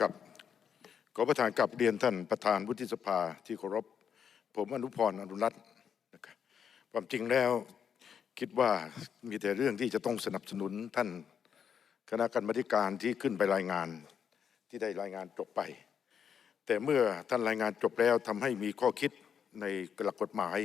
กับขอประธานกับเรียนท่านประธานวุฒิสภาที่เคารพผมอนุพรอนุรัตน์นะครับความจริงแล้วคิดว่ามีแต่เรื่องที่จะต้องสนับสนุนท่านคณะกรรมาธิการที่ขึ้นไปรายงานที่ได้รายงานจบไป แต่เมื่อท่านรายงานจบแล้วทำให้มีข้อคิดในหลักกฎหมาย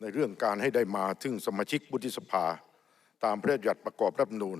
ในเรื่องการให้ได้มาถึงสมาชิกวุฒิสภา ตามพระราชบัญญัติประกอบรัฐธรรมนูญ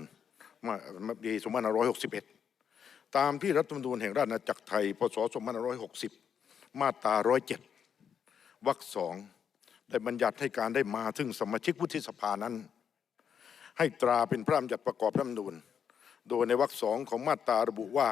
มาปี2561 ตามที่รัฐธรรมนูญแห่งราชอาณาจักรไทย พศ 2560 มาตรา 107 วรรคสองได้บัญญัติให้การได้มาถึงสมาชิกวุฒิสภานั้น ให้ตราเป็นพระราชบัญญัติประกอบรัฐธรรมนูญ โดยในวรรคสองของมาตราระบุว่า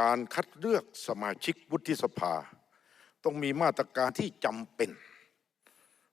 การคัดเลือกสมาชิกวุฒิสภา ต้องมีมาตรการที่จำเป็น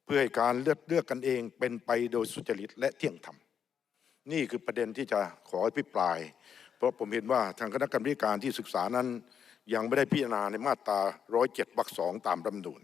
เพื่อให้การเลือกเลือกกันเองเป็นไปโดยสุจริตและเที่ยงธรรม นี่คือประเด็นที่จะขออภิปราย ราะผมเห็นว่าทางคณะกรรมการที่ศึกษานั้น ยังไม่ได้พิจารณาในมาตรา 107วรรคสองตามรัฐมนูญ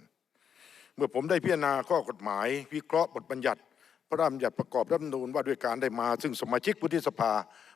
เมื่อผมได้พิจารณาข้อกฎหมาย วิเคราะห์บทบัญญัติ พระราชบัญญัติประกอบรัฐมนูญว่าด้วยการได้มา ซึ่งสมาชิกวุฒิสภา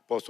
พศ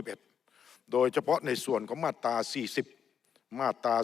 2561 โดยเฉพาะในส่วนของมาตรา 40 มาตรา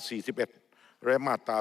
41 และมาตรา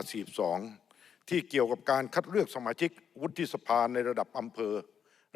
42 ที่เกี่ยวกับการคัดเลือกสมาชิกวุฒิสภาในระดับอำเภอ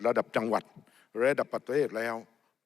ระดับจังหวัด ระดับประเทศแล้ว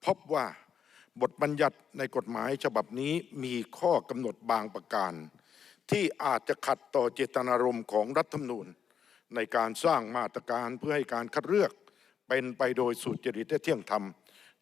พบว่า บทบัญญัติในกฎหมายฉบับนี้มีข้อกำหนดบางประการ ที่อาจจะขัดต่อเจตนารมณ์ของรัฐธรรมนูญ ในการสร้างมาตรการเพื่อให้การคัดเลือก เป็นไปโดยสุจริตและเที่ยงธรรม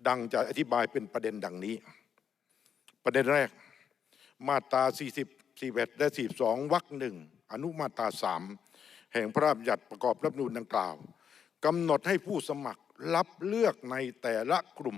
ดังจะอธิบายเป็นประเด็นดังนี้ ประเด็นแรก มาตรา 40 41 และ 42 วรรคหนึ่งอนุมาตรา3แห่งพระราชบัญญัติประกอบรัฐธรรมนูญดังกล่าวกำหนดให้ผู้สมัครรับเลือกในแต่ละกลุ่ม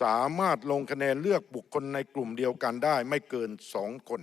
สามารถลงคะแนนเลือกบุคคลในกลุ่มเดียวกันได้ไม่เกินสองคน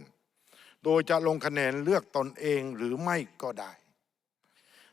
โดยจะลงคะแนนเลือกตนเองหรือไม่ก็ได้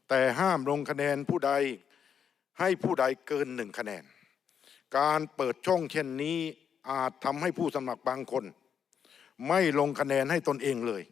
แต่ห้ามลงคะแนนผู้ใดให้ผู้ใดเกินหนึ่งคะแนน การเปิดช่องเช่นนี้อาจทำให้ผู้สมัครบางคน ไม่ลงคะแนนให้ตนเองเลย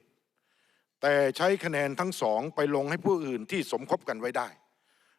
แต่ใช้คะแนนทั้งสองไปลงให้ผู้อื่นที่สมคบกันไว้ได้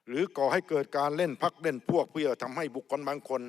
หรือก่อให้เกิดการเล่นพักเล่นพวกเพื่อทำให้บุคคลบางคน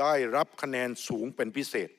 ได้รับคะแนนสูงเป็นพิเศษ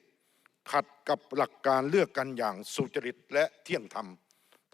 ขัดกับหลักการเลือกกันอย่างสุจริตและเที่ยงธรรม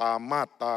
ตามมาตรา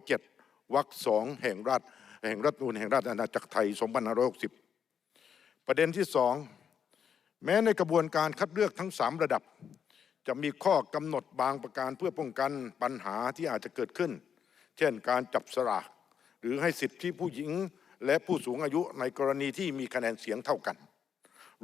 107 วรรคสองแห่งรัฐ แห่งรัฐมนูญแห่งราชอาณาจักรไทย 2560 ประเด็นที่สองแม้ในกระบวนการคัดเลือกทั้งสามระดับ จะมีข้อกำหนดบางประการเพื่อป้องกันปัญหาที่อาจจะเกิดขึ้น เช่นการจับสลากหรือให้สิทธิผู้หญิงและผู้สูงอายุในกรณีที่มีคะแนนเสียงเท่ากัน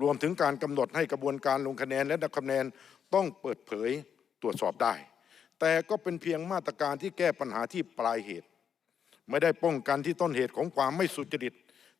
รวมถึงการกำหนดให้กระบวนการลงคะแนนและนับคะแนนต้องเปิดเผยตรวจสอบได้ แต่ก็เป็นเพียงมาตรการที่แก้ปัญหาที่ปลายเหตุ ไม่ได้ป้องกันที่ต้นเหตุของความไม่สุจริต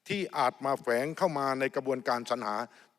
ที่อาจมาแฝงเข้ามาในกระบวนการสรรหา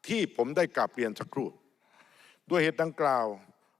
ที่ผมได้กราบเรียนสักครู่ ด้วยเหตุดังกล่าว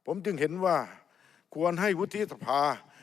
ผมจึงเห็นว่าควรให้วุฒิสภา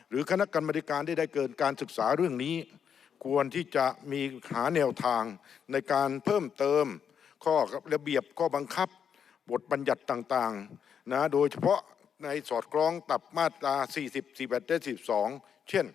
หรือคณะกรรมาธิการได้ได้เกินการศึกษาเรื่องนี้ ควรที่จะมีหาแนวทางในการเพิ่มเติม ข้อระเบียบข้อบังคับบทบัญญัติต่างๆนะโดยเฉพาะในสอดคล้องตับมาตรา 40 41และ42เช่น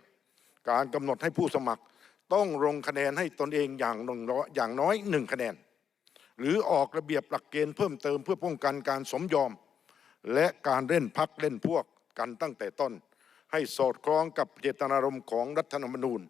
การกำหนดให้ผู้สมัคร ต้องลงคะแนนให้ตนเองอย่างน้อยอย่างน้อยหนึ่งคะแนน หรือออกระเบียบหลักเกณฑ์เพิ่มเติมเพื่อป้องกันการสมยอม และการเล่นพักเล่นพวกกันตั้งแต่ต้น ให้สอดคล้องกับเจตนารมณ์ของรัฐธรรมนูญ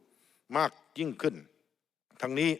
มากยิ่งขึ้น ทั้งนี้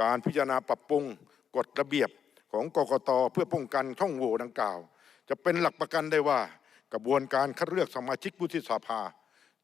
การพิจารณาปรับปรุง กฎระเบียบของกกตเพื่อป้องกันช่องโหว่ดังกล่าว จะเป็นหลักประกันได้ว่ากระบวนการคัดเลือกสมาชิกวุฒิสภา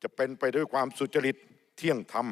จะเป็นไปด้วยความสุจริตเที่ยงธรรม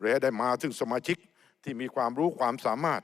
และได้มาถึงสมาชิกที่มีความรู้ความสามารถ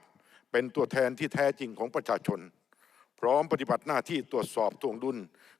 เป็นตัวแทนที่แท้จริงของประชาชน พร้อมปฏิบัติหน้าที่ตรวจสอบทวงดุล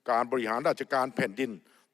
การบริหารราชการแผ่นดิน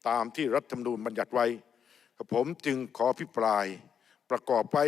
ตามที่รัฐธรรมนูญบัญญัติไว้ผมจึงขอพิปรายประกอบไว้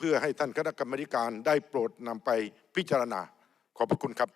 พื่อให้ท่านคณะกรรมการได้โปรดนำไปพิจารณา ขอบพระคุณครับ